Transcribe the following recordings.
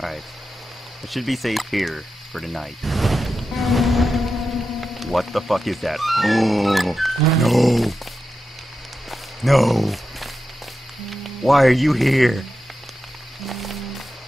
Alright. I should be safe here for tonight. What the fuck is that? Oh, no. No. Why are you here?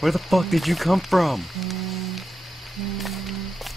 Where the fuck did you come from?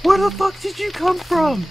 Where the fuck did you come from?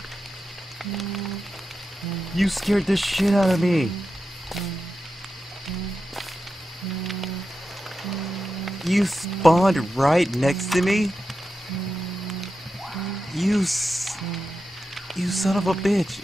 You scared the shit out of me. You spawned right next to me? You You son of a bitch.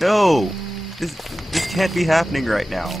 No! This, this can't be happening right now.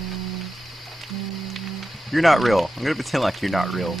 You're not real. I'm gonna pretend like you're not real.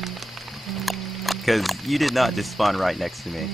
Because you did not just spawn right next to me.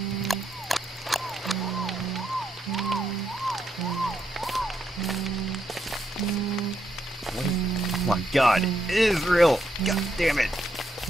Oh my god, it is real! God damn it!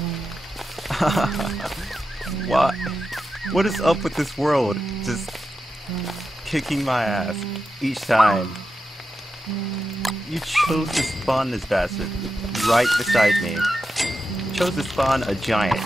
what? What is up with this world? Just kicking my ass each time. You chose to spawn this bastard right beside me. You chose to spawn a giant,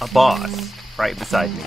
a boss, right beside me.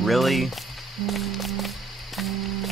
Really?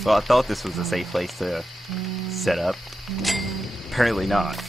Well, I thought this was a safe place to set up. Apparently not.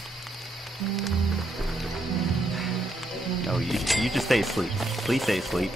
No, you, you just stay asleep. Please stay asleep.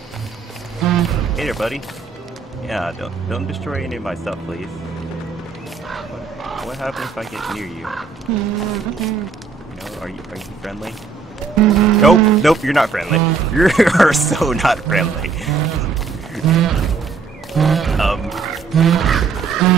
Hey there, buddy. Yeah, don't don't destroy any of my stuff, please. What, what happens if I get near you? You know, are you are you friendly? Nope, nope, you're not friendly. You are so not friendly. Um,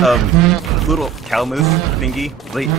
um, little cow moose thingy, wait,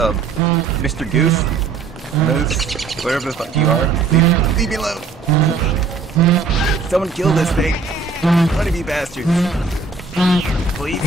um, Mr. Goose, Whatever the fuck you are, leave, leave me alone. Someone kill this thing. One of you bastards. Please?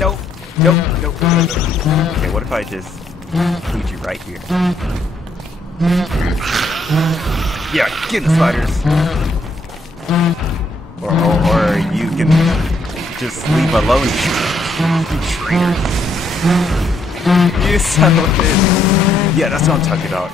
Nope. Nope. Nope. Okay, what if I just leave you right here? Yeah, get the spiders. Or, or, or you can just leave alone. You traitor. You son of a bitch. Yeah, that's what I'm talking about.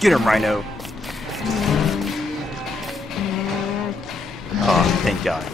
Get him, Rhino. Oh, thank God.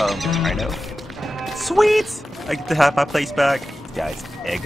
Um, know. Sweet! I get to have my place back. Guys, egg.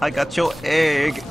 I got your egg.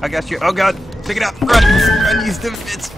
I got your. Oh God! Pick it up! Run! Run, you stupid bitch!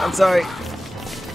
I'm sorry.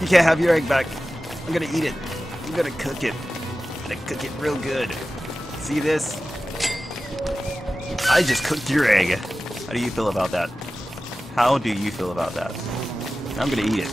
You can't have your egg back. I'm gonna eat it. I'm gonna cook it. I'm gonna cook it real good. See this? I just cooked your egg. How do you feel about that? How do you feel about that? I'm gonna eat it.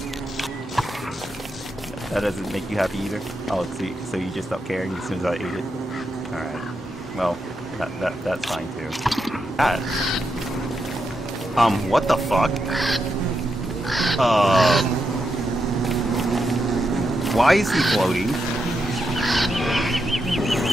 That doesn't make you happy either? Oh, so you, so you just don't care as soon as I eat it? Alright. Well, that, that, that's fine too. Ah. Um, what the fuck? Um... Why is he floating?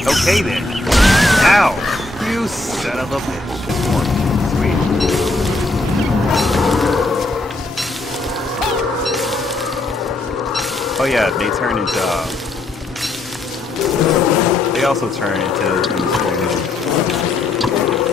Okay then. Ow! You son of a bitch. Sweet. Oh yeah, they turn into. Uh, they also turn into.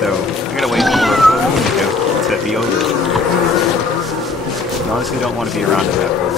So I gotta wait for moon to, be over. I honestly don't want to be around in that moon.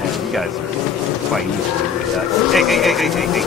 Man, you guys are quite easy to do that. Hey, hey, hey, hey, hey, hey.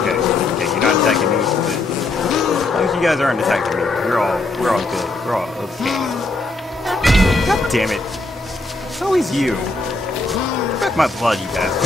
Okay, okay, you're not attacking me. As long as you guys aren't attacking me, we're all we're all good. We're all okay. God damn it! It's always you. Back my blood, you bastard.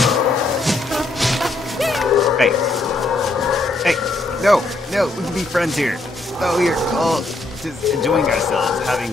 Hey. Hey. No. No. We can be friends here. Oh, we're all just enjoying ourselves, having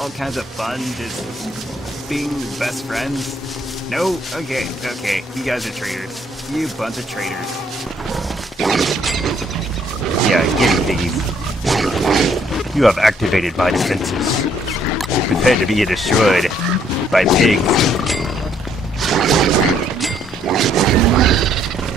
all kinds of fun, just being best friends. No. Okay. Okay. You guys are traitors. You bunch of traitors. Yeah, it, piggies. You have activated my defenses. Prepare to be destroyed by pigs.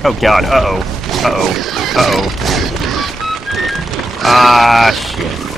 Oh god, uh-oh. Uh-oh. Uh-oh. Ah, shit.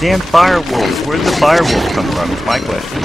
Damn firewolves. Where did the firewolf come from? Is my question.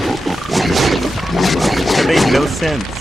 That made no sense.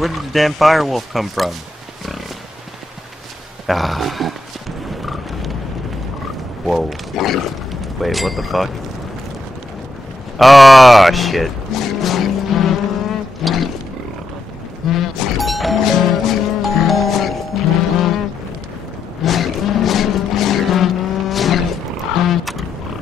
Where did the damn firewolf come from? Ah. Whoa. Wait, what the fuck? Oh, shit.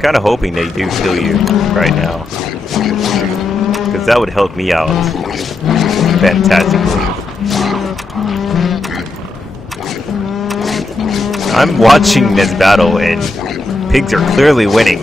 kind of hoping they do kill you right now. Because that would help me out fantastically. I'm watching this battle and pigs are clearly winning.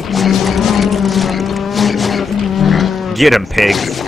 Get him, pigs.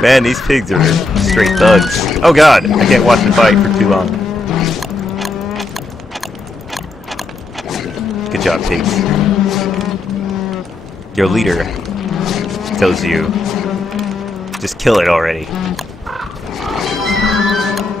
Man, these pigs are straight thugs. Oh god, I can't watch the fight for too long. Good job, pigs. Your leader tells you, just kill it already.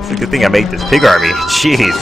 It's a good thing I made this pig army. Jeez.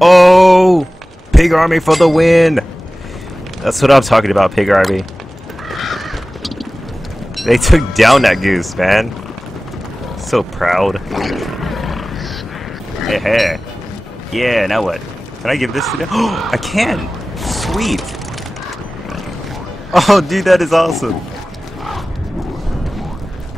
Oh! Pig army for the win! That's what I'm talking about, pig army. They took down that goose, man. So proud. Hey, hey. Yeah, now what? Can I give this to them? I can! Sweet! Oh, dude, that is awesome.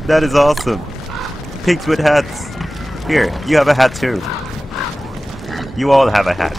That is awesome. Pigs with hats. Here, you have a hat too. You all have a hat.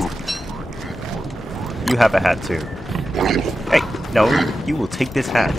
You have a hat too. Hey, no, you will take this hat.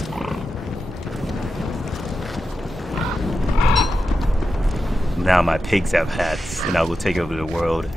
Now my pigs have hats, and I will take over the world.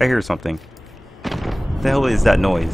I hear something. What the hell is that noise?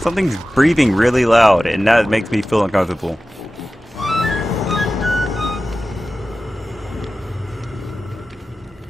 Something's breathing really loud, and that makes me feel uncomfortable.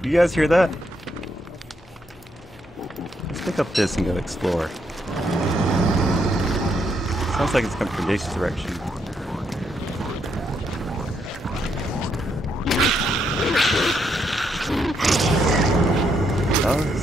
Do you guys hear that? Let's pick up this and go explore. Sounds like it's coming from this direction.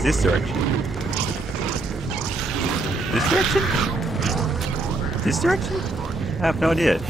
This direction. This direction? This direction? I have no idea.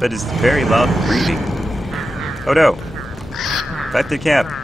But it's very loud breathing. Oh no! Back to camp.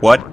What?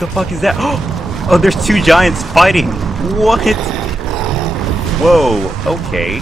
the fuck is that? Oh, there's two giants fighting. What? Whoa. Okay.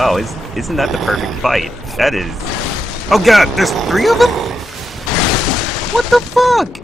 Wow, is isn't that the perfect fight? That is. Oh god, there's three of them. What the fuck?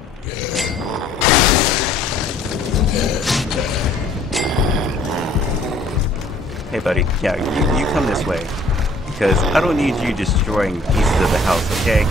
Hey, buddy. Yeah, you, you come this way. Because I don't need you destroying pieces of the house, okay?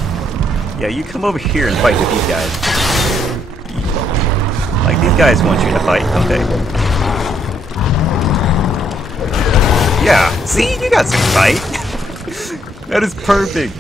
Yeah, you come over here and fight with these guys. Like, these guys want you to fight, don't they? Yeah, see? You got some fight. that is perfect.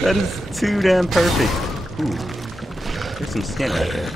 That is too damn perfect. Ooh. There's some skin right there.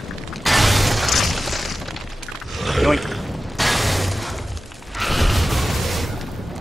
Yoink.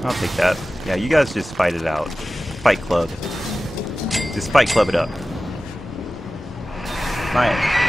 I'll take that. Yeah, you guys just fight it out. Fight club. Just fight club it up. My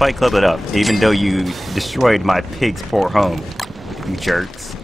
fight club it up, even though you destroyed my pig's poor home, you jerks.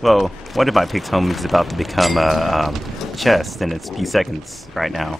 Well, one of my pig's home is about to become a um, chest in a few seconds right now.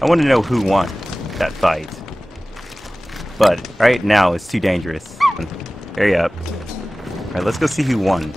I want to know who won that fight. But right now it's too dangerous. Hurry up. Alright, let's go see who won.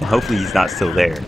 Hopefully he's not still there.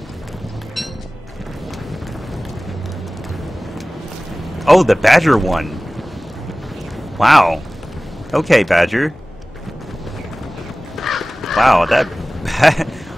Oh, the Bearger won. Wow. Okay, Bearger. Wow, that...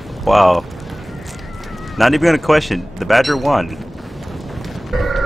wow. Not even gonna question. The Bearger won.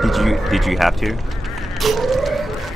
Did you did you have to?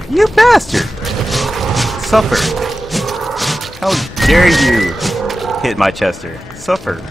You bastard! Suffer. How dare you hit my Chester? Suffer.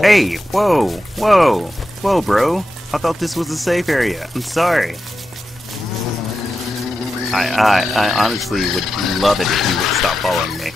Hey, whoa, whoa, whoa, bro. I thought this was a safe area. I'm sorry. I, I, I honestly would love it if you would stop following me.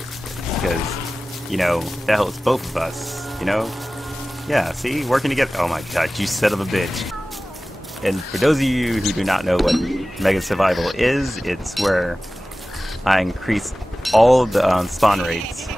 Because, you know, that helps both of us, you know? Yeah, see? Working together. Oh my god, you son of a bitch. And for those of you who do not know what Mega Survival is, it's where I increase all the um, spawn rates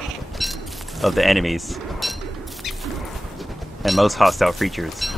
of the enemies and most hostile creatures.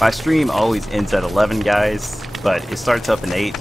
My stream always ends at 11 guys, but it starts up at 8.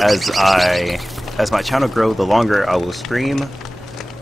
As I as my channel grows, the longer I will stream.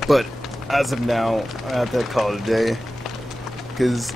But as of now, I have to call it a day because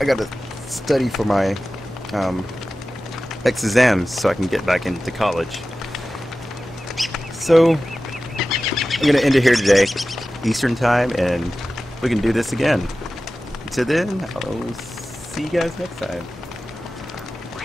I gotta study for my um, exams so I can get back into college. So I'm gonna end it here today, Eastern time, and we can do this again. Until then, I'll see you guys next time.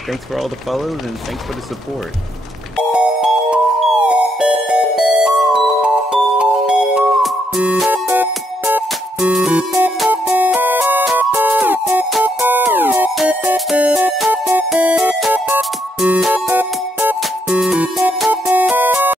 Thanks for all the follows and thanks for the support.